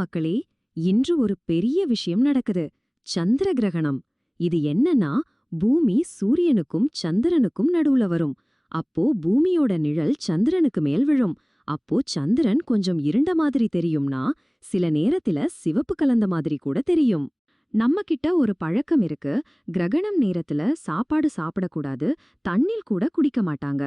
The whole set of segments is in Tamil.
மக்களே இன்று ஒரு பெரிய விஷயம் நடக்குது. சந்திர கிரகணம். இது என்னன்னா பூமி சூரியனுக்கும் சந்திரனுக்கும் நடுவுல வரும். அப்போ பூமியோட நிழல் சந்திரனுக்கு மேல் விழும். அப்போ சந்திரன் கொஞ்சம் இருண்ட மாதிரி தெரியும்னா சில நேரத்துல சிவப்பு கலந்த மாதிரி கூட தெரியும். நம்ம கிட்ட ஒரு பழக்கம் இருக்கு. கிரகணம் நேரத்துல சாப்பாடு சாப்பிடக்கூடாது தண்ணீர் கூட குடிக்க மாட்டாங்க.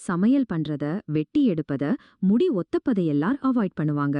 சமையல் பண்றத வெட்டி எடுப்பத முடி ஒத்தப்பதை எல்லார் அவாய்ட் பண்ணுவாங்க.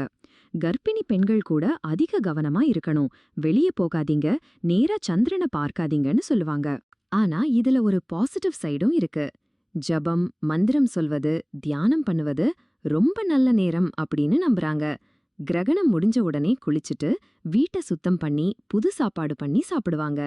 கர்ப்பிணி பெண்கள் கூட அதிக கவனமா இருக்கணும். வெளியே போகாதீங்க. நேரா சந்திரனை பார்க்காதீங்கன்னு சொல்லுவாங்க. ஆனா இதுல ஒரு பாசிட்டிவ் சைடும் இருக்கு. ஜபம் மந்திரம் சொல்வது தியானம் பண்ணுவது ரொம்ப நல்ல நேரம் அப்படின்னு நம்புறாங்க. கிரகணம் முடிஞ்ச உடனே குளிச்சுட்டு வீட்டை சுத்தம் பண்ணி புது சாப்பாடு பண்ணி சாப்பிடுவாங்க.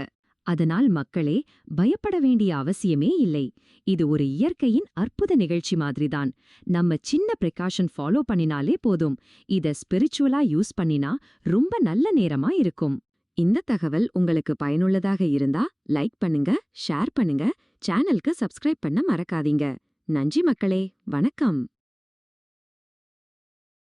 அதனால் மக்களே பயப்பட வேண்டிய அவசியமே இல்லை. இது ஒரு இயற்கையின் அற்புத நிகழ்ச்சி மாதிரிதான். நம்ம சின்ன ப்ரிகாஷன் ஃபாலோ பண்ணினாலே போதும். இத ஸ்பிரிச்சுவலா யூஸ் பண்ணினா ரொம்ப நல்ல நேரமா இருக்கும். இந்த தகவல் உங்களுக்கு பயனுள்ளதாக இருந்தா லைக் பண்ணுங்க ஷேர் பண்ணுங்க சேனலுக்கு சப்ஸ்கிரைப் பண்ண மறக்காதீங்க. நன்றி மக்களே வணக்கம்.